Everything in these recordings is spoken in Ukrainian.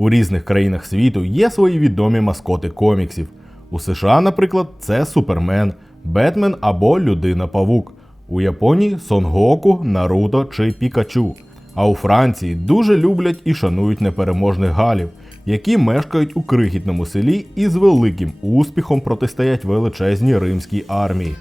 У різних країнах світу є свої відомі маскоти коміксів. У США, наприклад, це Супермен, Бетмен або Людина Павук. У Японії Сон Гоку, Наруто чи Пікачу. А у Франції дуже люблять і шанують непереможних галів, які мешкають у крихітному селі і з великим успіхом протистоять величезній римській армії.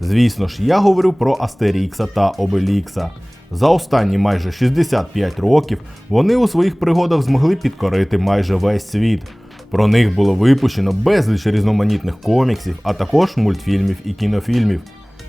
Звісно ж, я говорю про Астерікса та Обелікса. За останні майже 65 років вони у своїх пригодах змогли підкорити майже весь світ. Про них було випущено безліч різноманітних коміксів, а також мультфільмів і кінофільмів.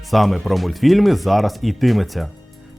Саме про мультфільми зараз йтиметься.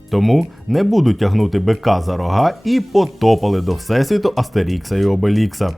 Тому не буду тягнути бика за рога і потопали до Всесвіту Астерікса і Обелікса.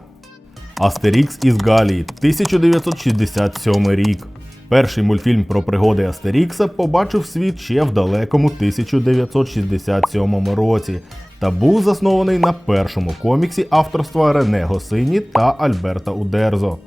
Астерікс із Галії, 1967 рік. Перший мультфільм про пригоди Астерікса побачив світ ще в далекому 1967 році та був заснований на першому коміксі авторства Рене Госині та Альберта Удерзо.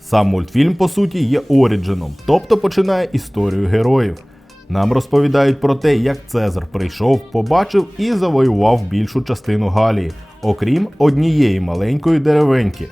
Сам мультфільм, по суті, є оріджином, тобто починає історію героїв. Нам розповідають про те, як Цезар прийшов, побачив і завоював більшу частину Галії, окрім однієї маленької деревеньки.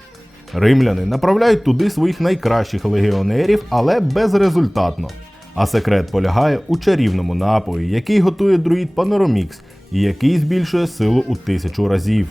Римляни направляють туди своїх найкращих легіонерів, але безрезультатно. А секрет полягає у чарівному напої, який готує друїд Паноромікс і який збільшує силу у тисячу разів.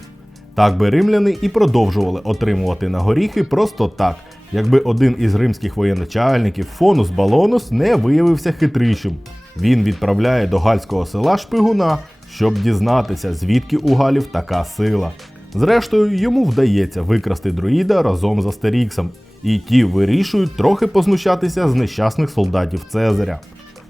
Так би римляни і продовжували отримувати на горіхи просто так, якби один із римських воєначальників Фонус Балонус не виявився хитрішим. Він відправляє до гальського села шпигуна, щоб дізнатися, звідки у галів така сила. Зрештою, йому вдається викрасти друїда разом з Астеріксом, і ті вирішують трохи познущатися з нещасних солдатів Цезаря.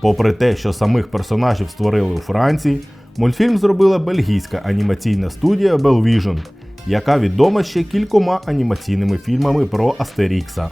Попри те, що самих персонажів створили у Франції, мультфільм зробила бельгійська анімаційна студія Belvision, яка відома ще кількома анімаційними фільмами про Астерікса.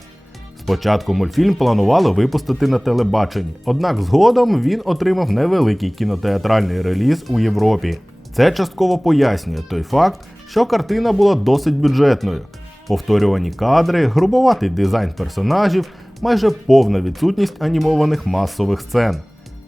Спочатку мультфільм планували випустити на телебаченні, однак згодом він отримав невеликий кінотеатральний реліз у Європі. Це частково пояснює той факт, що картина була досить бюджетною. Повторювані кадри, грубоватий дизайн персонажів, майже повна відсутність анімованих масових сцен.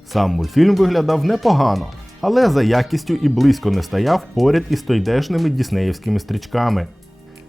Сам мультфільм виглядав непогано, але за якістю і близько не стояв поряд із тойдешними діснеївськими стрічками.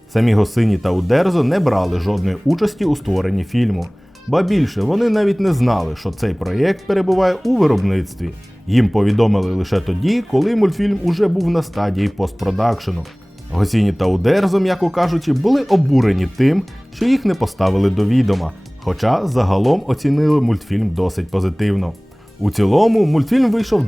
Самі Госині та Удерзо не брали жодної участі у створенні фільму, ба більше вони навіть не знали, що цей проєкт перебуває у виробництві. Їм повідомили лише тоді, коли мультфільм уже був на стадії постпродакшену. Госіні та Удерзо, м'яко кажучи, були обурені тим, що їх не поставили до відома, хоча загалом оцінили мультфільм досить позитивно. У цілому мультфільм вийшов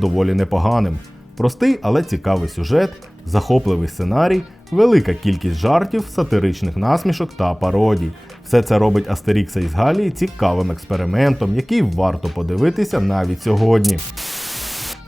доволі непоганим. Простий, але цікавий сюжет, захопливий сценарій, велика кількість жартів, сатиричних насмішок та пародій. Все це робить Астерікса із Галії цікавим експериментом, який варто подивитися навіть сьогодні.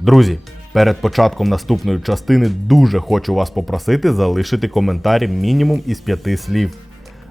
Друзі, перед початком наступної частини дуже хочу вас попросити залишити коментарі мінімум із п'яти слів.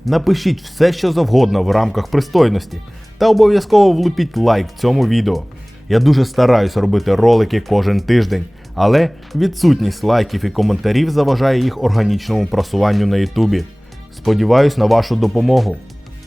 Напишіть все, що завгодно в рамках пристойності, та обов'язково влупіть лайк цьому відео. Я дуже стараюсь робити ролики кожен тиждень, але відсутність лайків і коментарів заважає їх органічному просуванню на Ютубі. Сподіваюсь на вашу допомогу.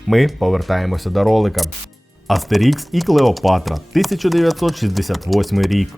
Ми повертаємося до ролика. Астерікс і Клеопатра 1968 рік.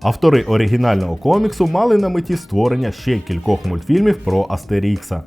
Автори оригінального коміксу мали на меті створення ще кількох мультфільмів про Астерікса.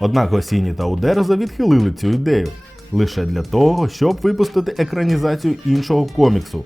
Однак Госіні та Удерзо відхилили цю ідею лише для того, щоб випустити екранізацію іншого коміксу.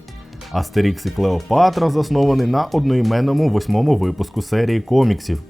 Астерікс і Клеопатра заснований на одноіменному восьмому випуску серії коміксів.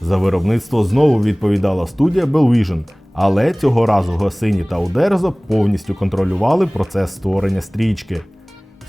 За виробництво знову відповідала студія Belvision, але цього разу Госині та Удерзо повністю контролювали процес створення стрічки.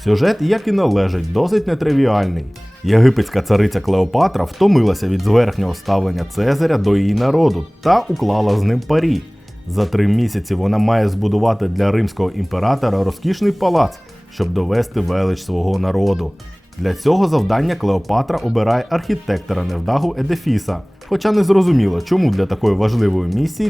Сюжет, як і належить, досить нетривіальний. Єгипетська цариця Клеопатра втомилася від зверхнього ставлення Цезаря до її народу та уклала з ним парі. За три місяці вона має збудувати для римського імператора розкішний палац, щоб довести велич свого народу. Для цього завдання Клеопатра обирає архітектора невдагу Едефіса, хоча не зрозуміло, чому для такої важливої місії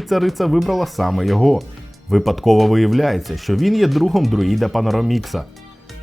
цариця вибрала саме його. Випадково виявляється, що він є другом друїда Паноромікса.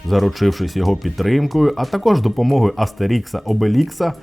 Заручившись його підтримкою, а також допомогою Астерікса Обелікса.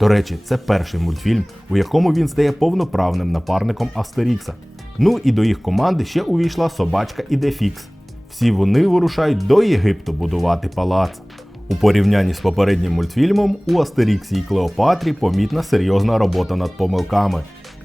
До речі, це перший мультфільм, у якому він стає повноправним напарником Астерікса. Ну і до їх команди ще увійшла собачка Ідефікс. Всі вони вирушають до Єгипту будувати палац. У порівнянні з попереднім мультфільмом у Астеріксі і Клеопатрі помітна серйозна робота над помилками.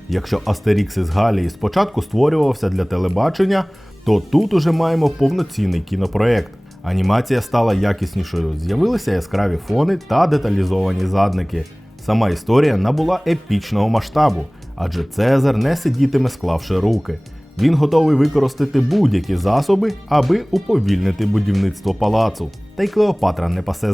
Якщо Астерікс із Галії спочатку створювався для телебачення, то тут уже маємо повноцінний кінопроект. Анімація стала якіснішою, з'явилися яскраві фони та деталізовані задники. Сама історія набула епічного масштабу, адже Цезар не сидітиме склавши руки. Він готовий використати будь-які засоби, аби уповільнити будівництво палацу. Та й Клеопатра не пасе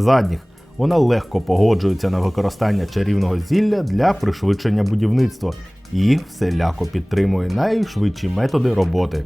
задніх. Вона легко погоджується на використання чарівного зілля для пришвидшення будівництва і всіляко підтримує найшвидші методи роботи.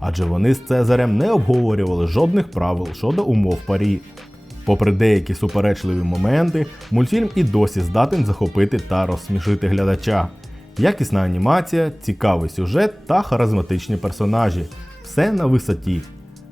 Адже вони з Цезарем не обговорювали жодних правил щодо умов парі. Попри деякі суперечливі моменти, мультфільм і досі здатен захопити та розсмішити глядача. Якісна анімація, цікавий сюжет та харизматичні персонажі. Все на висоті.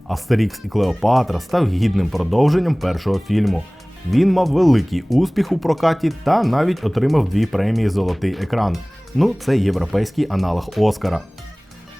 Астерікс і Клеопатра став гідним продовженням першого фільму. Він мав великий успіх у прокаті та навіть отримав дві премії Золотий екран. Ну, це європейський аналог Оскара.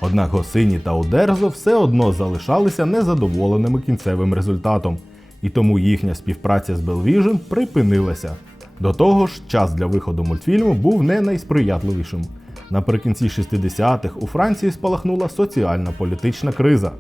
Однак Госині та Удерзо все одно залишалися незадоволеними кінцевим результатом, і тому їхня співпраця з Belvision припинилася. До того ж, час для виходу мультфільму був не найсприятливішим. Наприкінці 60-х у Франції спалахнула соціальна політична криза.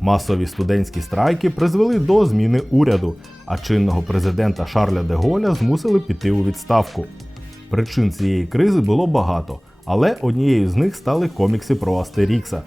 Масові студентські страйки призвели до зміни уряду, а чинного президента Шарля де Голля змусили піти у відставку. Причин цієї кризи було багато, але однією з них стали комікси про Астерікса.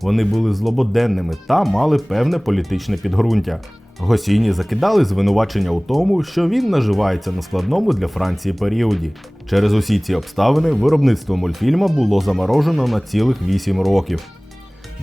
Вони були злободенними та мали певне політичне підґрунтя. Госіні закидали звинувачення у тому, що він наживається на складному для Франції періоді. Через усі ці обставини виробництво мультфільма було заморожено на цілих 8 років.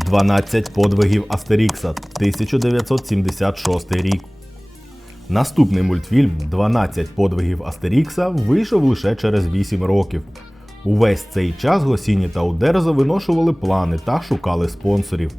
12 подвигів Астерікса 1976 рік. Наступний мультфільм 12 подвигів Астерікса вийшов лише через 8 років. Увесь цей час Госіні та Удерзо виношували плани та шукали спонсорів.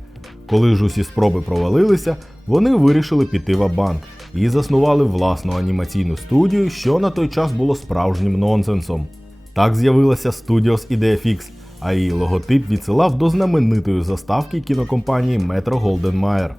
Коли ж усі спроби провалилися, вони вирішили піти в банк і заснували власну анімаційну студію, що на той час було справжнім нонсенсом. Так з'явилася Studios IdeaFix, а її логотип відсилав до знаменитої заставки кінокомпанії Metro Golden Mayer.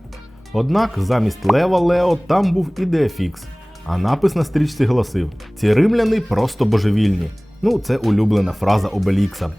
Однак замість Лева Лео там був Ідеафікс, а напис на стрічці гласив: Ці римляни просто божевільні. Ну, це улюблена фраза Обелікса.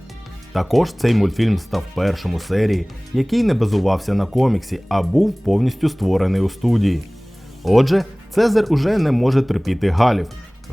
Також цей мультфільм став першим у серії, який не базувався на коміксі, а був повністю створений у студії. Отже, Цезар уже не може терпіти галів.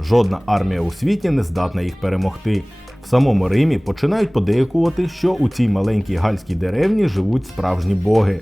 Жодна армія у світі не здатна їх перемогти. В самому Римі починають подейкувати, що у цій маленькій гальській деревні живуть справжні боги.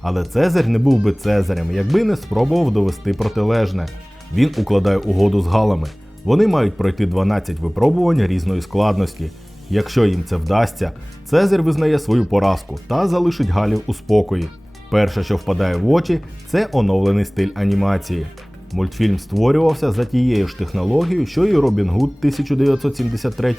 Але Цезарь не був би Цезарем, якби не спробував довести протилежне. Він укладає угоду з галами. Вони мають пройти 12 випробувань різної складності. Якщо їм це вдасться, Цезар визнає свою поразку та залишить галів у спокої. Перше, що впадає в очі, це оновлений стиль анімації. Мультфільм створювався за тією ж технологією, що і Робін Гуд 1973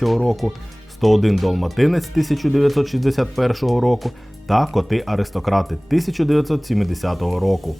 року, 101 Долматинець 1961 року та Коти Аристократи 1970 року.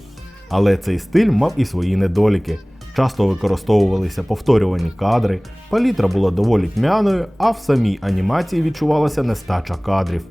Але цей стиль мав і свої недоліки. Часто використовувалися повторювані кадри, палітра була доволі тьмяною, а в самій анімації відчувалася нестача кадрів.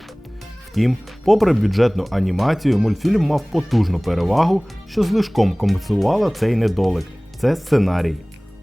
Втім, попри бюджетну анімацію, мультфільм мав потужну перевагу, що злишком компенсувала цей недолик це сценарій.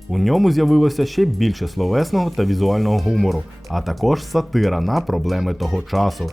У ньому з'явилося ще більше словесного та візуального гумору, а також сатира на проблеми того часу.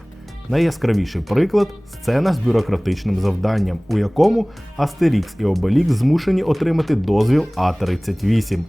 Найяскравіший приклад сцена з бюрократичним завданням, у якому Астерікс і Обелікс змушені отримати дозвіл А38.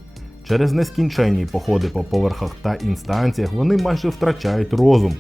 Через нескінченні походи по поверхах та інстанціях вони майже втрачають розум.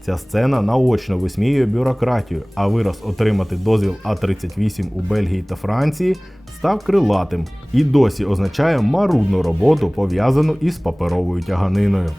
Ця сцена наочно висміює бюрократію, а вираз отримати дозвіл А38 у Бельгії та Франції став крилатим і досі означає марудну роботу, пов'язану із паперовою тяганиною.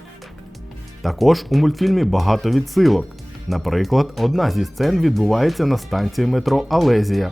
Також у мультфільмі багато відсилок. Наприклад, одна зі сцен відбувається на станції метро Алезія.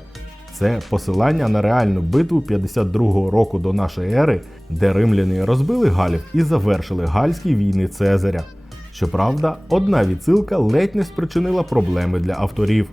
Це посилання на реальну битву 52-го року до нашої ери, де римляни розбили галів і завершили гальські війни Цезаря. Щоправда, одна відсилка ледь не спричинила проблеми для авторів.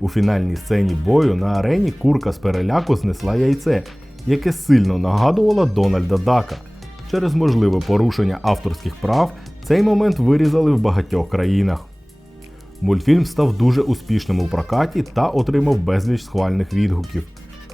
У фінальній сцені бою на арені курка з переляку знесла яйце, яке сильно нагадувало Дональда Дака. Через можливе порушення авторських прав цей момент вирізали в багатьох країнах. Мультфільм став дуже успішним у прокаті та отримав безліч схвальних відгуків.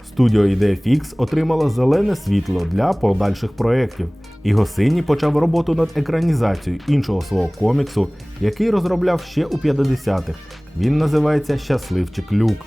Студіо IdeaFix отримала зелене світло для подальших проєктів. І Госині почав роботу над екранізацією іншого свого коміксу, який розробляв ще у 50-х. Він називається Щасливчик Люк.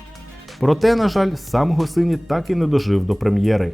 Проте, на жаль, сам Госині так і не дожив до прем'єри.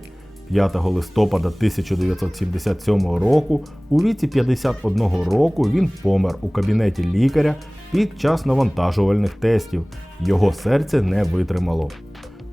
5 листопада 1977 року, у віці 51 року, він помер у кабінеті лікаря під час навантажувальних тестів. Його серце не витримало.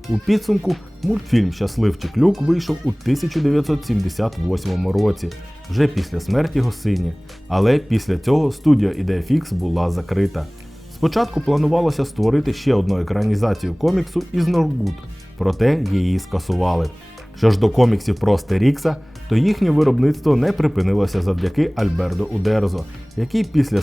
У підсумку мультфільм Щасливчик Люк вийшов у 1978 році, вже після смерті Госині. Але після цього студія Idefix була закрита. Спочатку планувалося створити ще одну екранізацію коміксу із Норгуд, проте її скасували. Що ж до коміксів про Астерікса, то їхнє виробництво не припинилося завдяки Альбердо Удерзо, який після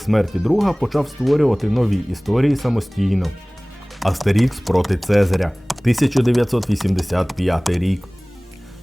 смерті друга почав створювати нові історії самостійно. Астерікс проти Цезаря 1985 рік.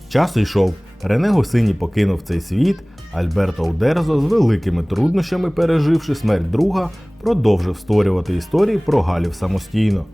Час йшов. Рене Госині покинув цей світ. Альберто Удерзо з великими труднощами, переживши смерть друга, продовжив створювати історії про Галів самостійно.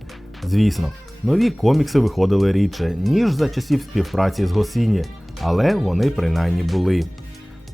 Звісно, нові комікси виходили рідше, ніж за часів співпраці з Госіні, але вони принаймні були.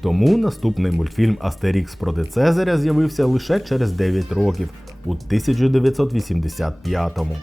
Тому наступний мультфільм Астерікс проти Цезаря з'явився лише через 9 років у 1985-му.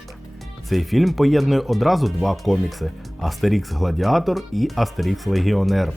Цей фільм поєднує одразу два комікси: Астерікс Гладіатор і Астерікс Легіонер.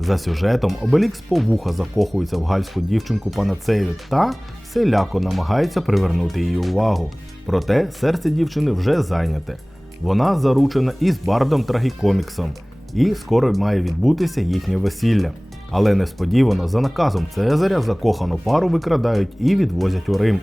За сюжетом Обелікс по вуха закохується в гальську дівчинку Панацею та всіляко намагається привернути її увагу. Проте серце дівчини вже зайняте. Вона заручена із бардом Трагікоміксом, і скоро має відбутися їхнє весілля. Але несподівано за наказом Цезаря закохану пару викрадають і відвозять у Рим.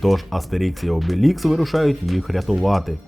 Тож Астерікс і Обелікс вирушають їх рятувати.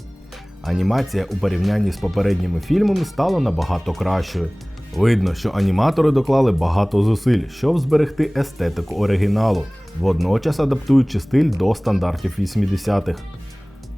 Анімація у порівнянні з попередніми фільмами стала набагато кращою. Видно, що аніматори доклали багато зусиль, щоб зберегти естетику оригіналу, водночас адаптуючи стиль до стандартів 80-х.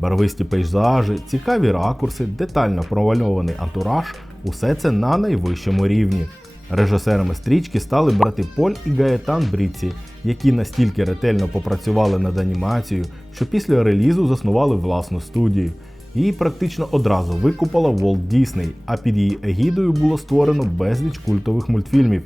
Барвисті пейзажі, цікаві ракурси, детально провальований антураж усе це на найвищому рівні. Режисерами стрічки стали брати Поль і Гаетан Бріці, які настільки ретельно попрацювали над анімацією, що після релізу заснували власну студію. Її практично одразу викупала Walt Disney, а під її егідою було створено безліч культових мультфільмів.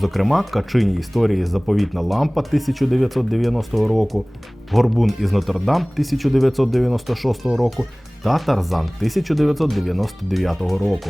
Зокрема, Качині історії Заповітна лампа 1990 року, Горбун із Нотр-Дам 1996 року та Тарзан 1999 року.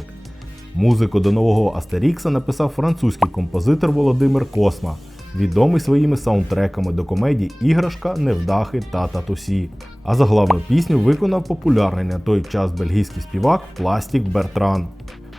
Музику до нового Астерікса написав французький композитор Володимир Косма, відомий своїми саундтреками до комедій Іграшка, Невдахи та Татусі. А заглавну пісню виконав популярний на той час бельгійський співак Пластік Бертран.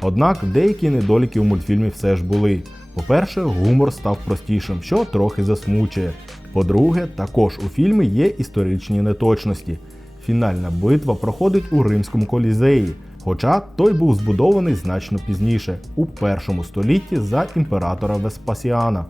Однак деякі недоліки у мультфільмі все ж були. По-перше, гумор став простішим, що трохи засмучує. По-друге, також у фільмі є історичні неточності. Фінальна битва проходить у Римському колізеї, хоча той був збудований значно пізніше, у першому столітті за імператора Веспасіана.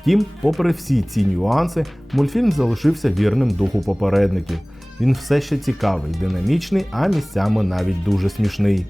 Втім, попри всі ці нюанси, мультфільм залишився вірним духу попередників. Він все ще цікавий, динамічний, а місцями навіть дуже смішний.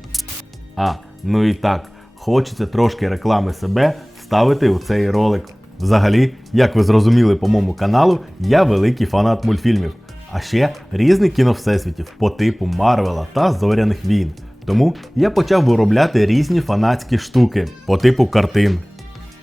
А, ну і так, хочеться трошки реклами себе вставити у цей ролик. Взагалі, як ви зрозуміли по моєму каналу, я великий фанат мультфільмів, а ще різних кіновсесвітів по типу Марвела та Зоряних війн. Тому я почав виробляти різні фанатські штуки по типу картин,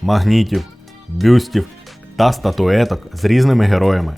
магнітів, бюстів та статуеток з різними героями.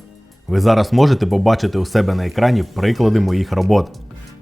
Ви зараз можете побачити у себе на екрані приклади моїх робот.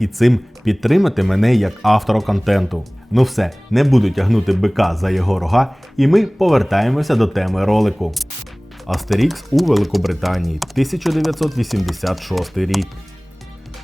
І цим підтримати мене як автора контенту. Ну все, не буду тягнути бика за його рога, і ми повертаємося до теми ролику. Астерікс у Великобританії 1986 рік.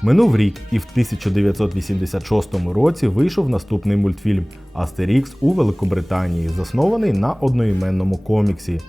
Минув рік, і в 1986 році вийшов наступний мультфільм Астерікс у Великобританії, заснований на одноіменному коміксі.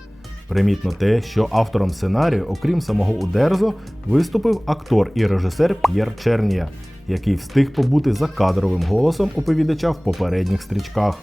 Примітно те, що автором сценарію, окрім самого Удерзо, виступив актор і режисер П'єр Чернія, який встиг побути закадровим голосом оповідача в попередніх стрічках.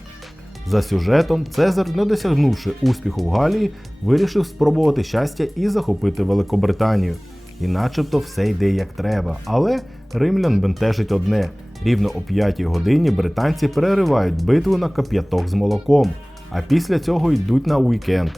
За сюжетом, Цезар, не досягнувши успіху в Галії, вирішив спробувати щастя і захопити Великобританію. І начебто все йде як треба, але римлян бентежить одне: рівно о 5 годині британці переривають битву на кап'яток з молоком, а після цього йдуть на уікенд.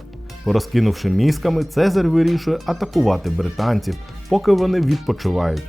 Порозкинувши мізками, Цезар вирішує атакувати британців, поки вони відпочивають.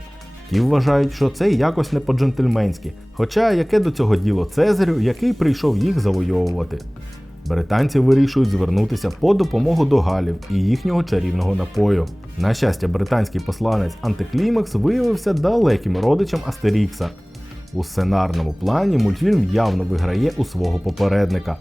Ті вважають, що це якось не по-джентльменськи, хоча яке до цього діло Цезарю, який прийшов їх завойовувати. Британці вирішують звернутися по допомогу до галів і їхнього чарівного напою. На щастя, британський посланець Антиклімакс виявився далеким родичем Астерікса. У сценарному плані мультфільм явно виграє у свого попередника.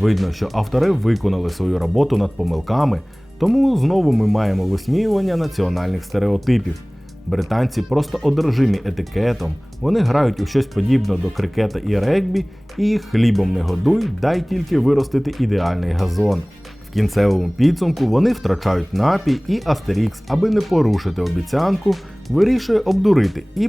Видно, що автори виконали свою роботу над помилками, тому знову ми маємо висміювання національних стереотипів. Британці просто одержимі етикетом, вони грають у щось подібне до крикета і регбі, і хлібом не годуй, дай тільки виростити ідеальний газон. В кінцевому підсумку вони втрачають напій і Астерікс, аби не порушити обіцянку, вирішує обдурити і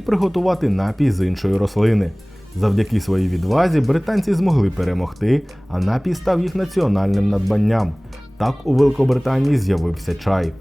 приготувати напій з іншої рослини. Завдяки своїй відвазі британці змогли перемогти, а напій став їх національним надбанням. Так у Великобританії з'явився чай.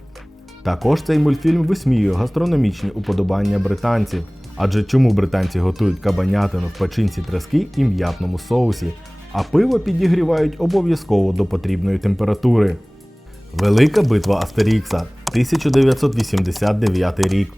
Також цей мультфільм висміює гастрономічні уподобання британців. Адже чому британці готують кабанятину в печінці трески і м'ятному соусі, а пиво підігрівають обов'язково до потрібної температури. Велика битва Астерікса 1989 рік.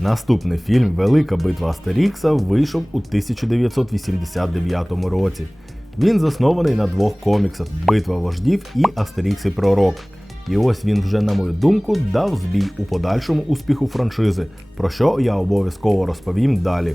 Наступний фільм Велика битва Астерікса вийшов у 1989 році. Він заснований на двох коміксах Битва вождів і Астерікс і Пророк. І ось він вже, на мою думку, дав збій у подальшому успіху франшизи, про що я обов'язково розповім далі.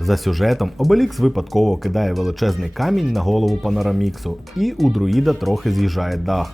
За сюжетом Обелікс випадково кидає величезний камінь на голову Панораміксу, і у друїда трохи з'їжджає дах.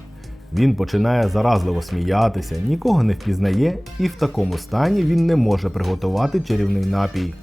Він починає заразливо сміятися, нікого не впізнає, і в такому стані він не може приготувати чарівний напій.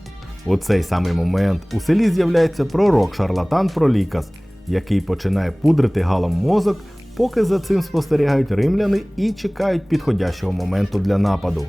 У цей самий момент у селі з'являється пророк шарлатан Пролікас, який починає пудрити галом мозок, поки за цим спостерігають римляни і чекають підходящого моменту для нападу.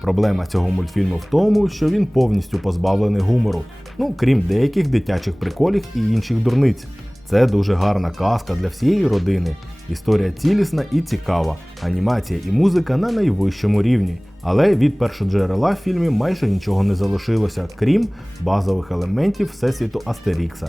Проблема цього мультфільму в тому, що він повністю позбавлений гумору, ну крім деяких дитячих приколів і інших дурниць. Це дуже гарна казка для всієї родини. Історія цілісна і цікава, анімація і музика на найвищому рівні. Але від першоджерела в фільмі майже нічого не залишилося, крім базових елементів всесвіту Астерікса.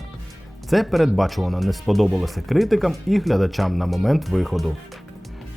Це передбачувано не сподобалося критикам і глядачам на момент виходу.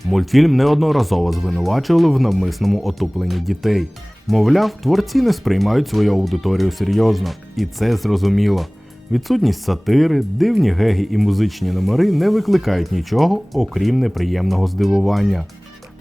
Мультфільм неодноразово звинувачували в навмисному отупленні дітей. Мовляв, творці не сприймають свою аудиторію серйозно, і це зрозуміло. Відсутність сатири, дивні геги і музичні номери не викликають нічого, окрім неприємного здивування.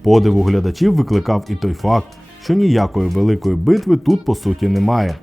Подиву глядачів викликав і той факт, що ніякої великої битви тут по суті немає.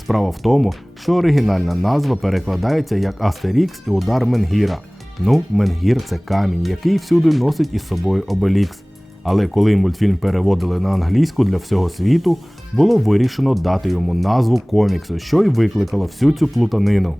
Справа в тому, що оригінальна назва перекладається як Астерікс і удар Менгіра. Ну, Менгір це камінь, який всюди носить із собою Обелікс. Але коли мультфільм переводили на англійську для всього світу, було вирішено дати йому назву коміксу, що й викликало всю цю плутанину.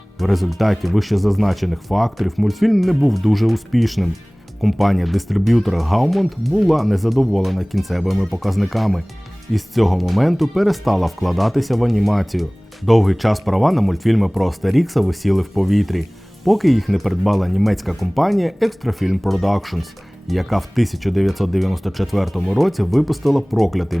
В результаті вище зазначених факторів мультфільм не був дуже успішним. Компанія-дистриб'ютор Gaumont була незадоволена кінцевими показниками і з цього моменту перестала вкладатися в анімацію. Довгий час права на мультфільми про Астерікса висіли в повітрі, поки їх не придбала німецька компанія Extra Film Productions, яка в 1994 році випустила проклятий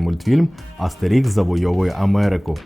мультфільм Астерікс завойовує Америку.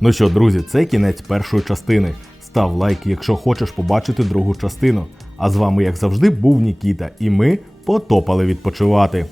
Ну що, друзі, це кінець першої частини. Став лайк, якщо хочеш побачити другу частину. А з вами, як завжди, був Нікіта, і ми потопали відпочивати.